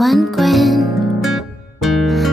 quán quen.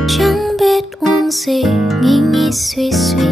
Chẳng biết uống gì nghĩ nghĩ suy suy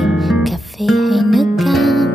cà phê hay nước cam.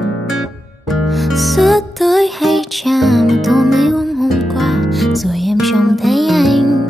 Sữa tươi hay trà mà tôi mới uống hôm qua rồi em trông thấy anh.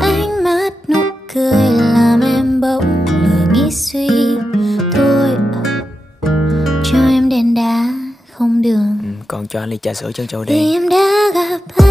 Ánh mắt nụ cười làm em bỗng lười nghĩ suy. Thôi cho em đèn đá không đường. Ừ, còn cho anh ly trà sữa chân châu đen em đã gặp anh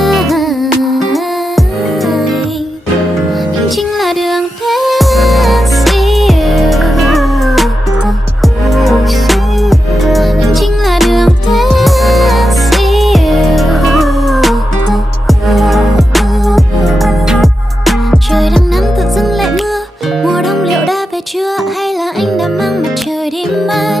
chưa? Hay là anh đã mang mặt trời đi mất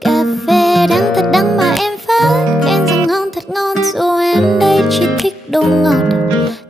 Cà phê đắng thật đắng mà em phát. Khen rằng ngon thật ngon, Dù em đây chỉ thích đồ ngọt.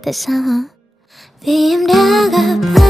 Tại sao hả? Vì em đã gặp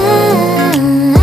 anh